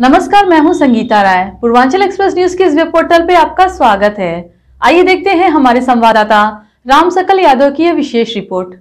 नमस्कार, मैं हूँ संगीता राय। पूर्वांचल एक्सप्रेस न्यूज़ के इस वेब पोर्टल पे आपका स्वागत है। आइए देखते हैं हमारे संवाददाता राम सकल यादव की विशेष रिपोर्ट।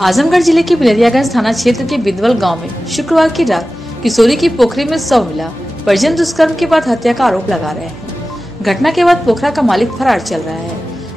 आजमगढ़ ज़िले के बिलरियागंज थाना क्षेत्र के बिंदवल गाँव में शुक्रवार की रात किशोरी की पोखरी में शव मिला। परिजन दुष्कर्म के बाद हत्या का आरोप लगा रहे हैं। घटना के बाद पोखरा का मालिक फरार चल रहा है।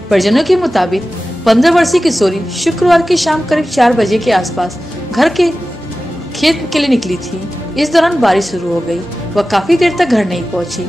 परिजनों के मुताबिक पंद्रह वर्षीय किशोरी शुक्रवार की शाम करीब चार बजे के आसपास घर के खेत के लिए निकली थी। इस दौरान बारिश शुरू हो गई वह काफ़ी देर तक घर नहीं पहुँची।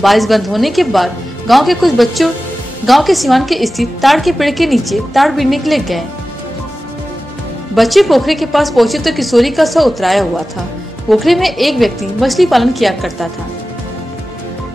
बारिश बंद होने के बाद गाँव के कुछ बच्चों, गाँव के सिवान के स्थित ताड़ के पेड़ के नीचे ताड़ बीनने के लिए गए। बच्चे पोखरे के पास पहुँचे तो किशोरी का शव उतराया हुआ था। पोखरे में एक व्यक्ति मछली पालन किया करता था।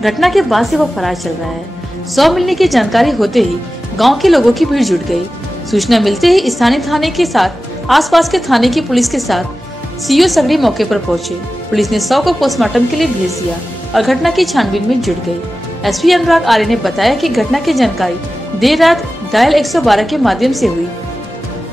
घटना के बाद से वह फरार चल रहा है। शव मिलने की जानकारी होते ही गाँव के लोगों की भीड़ जुट गई। सूचना मिलते ही स्थानीय थाने के साथ, आसपास के थाने की पुलिस के साथ सीओ सगड़ी मौके पर पहुँचे। पुलिस ने सौ को पोस्टमार्टम के लिए भेज दिया और घटना की छानबीन में जुट गई। एसपी अनुराग आर्य ने बताया कि घटना की जानकारी देर रात डायल 112 के माध्यम से हुई।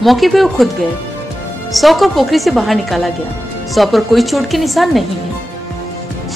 मौके पर वो खुद गए। सौ को पोखरी से बाहर निकाला गया। सौ पर कोई चोट के निशान नहीं है।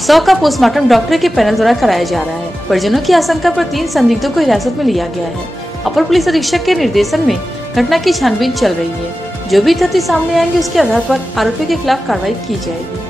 सौ का पोस्टमार्टम डॉक्टर के पैनल द्वारा कराया जा रहा है। परिजनों की आशंका पर तीन संदिग्धों को हिरासत में लिया गया है। अपर पुलिस अधीक्षक के निर्देशन में घटना की छानबीन चल रही है। जो भी तथ्य सामने आएँगे, उसके आधार पर आरोपी के खिलाफ कार्रवाई की जाएगी।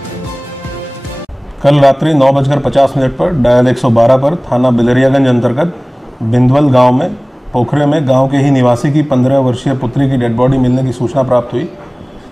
कल रात्रि नौ बजकर पचास मिनट पर डायल 112 पर थाना बिलरियागंज अंतर्गत बिंदवल गाँव में, पोखरे में गाँव के ही निवासी की 15 वर्षीय पुत्री की डेड बॉडी मिलने की सूचना प्राप्त हुई।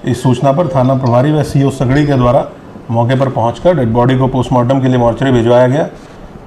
इस सूचना पर थाना प्रभारी व सीओ सगड़ी के द्वारा मौके पर पहुंचकर डेड बॉडी को पोस्टमार्टम के लिए मॉर्चरी भिजवाया गया।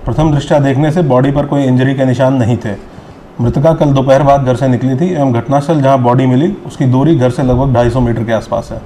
प्रथम दृष्टया देखने से बॉडी पर कोई इंजरी के निशान नहीं थे। मृतका कल दोपहर बाद घर से निकली थी एवं घटनास्थल जहाँ बॉडी मिली, उसकी दूरी घर से लगभग 250 मीटर के आसपास है।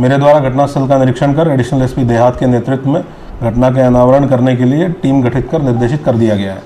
मेरे द्वारा घटनास्थल का निरीक्षण कर एडिशनल एसपी देहात के नेतृत्व में घटना के अनावरण करने के लिए टीम गठित कर निर्देशित कर दिया गया है।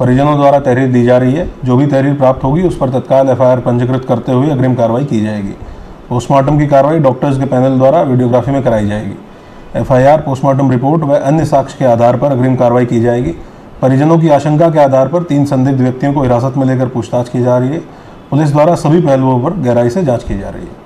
परिजनों द्वारा तहरीर दी जा रही है। जो भी तहरीर प्राप्त होगी, उस पर तत्काल एफआईआर पंजीकृत करते हुए अग्रिम कार्रवाई की जाएगी। पोस्टमार्टम की कार्रवाई डॉक्टर्स के पैनल द्वारा वीडियोग्राफी में कराई जाएगी। एफआईआर पोस्टमार्टम रिपोर्ट व अन्य साक्ष्य के आधार पर अग्रिम कार्रवाई की जाएगी। परिजनों की आशंका के आधार पर तीन संदिग्ध व्यक्तियों को हिरासत में लेकर पूछताछ की जा रही है। पुलिस द्वारा सभी पहलुओं पर गहराई से जाँच की जा रही है।